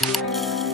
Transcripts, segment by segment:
Música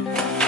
Oh,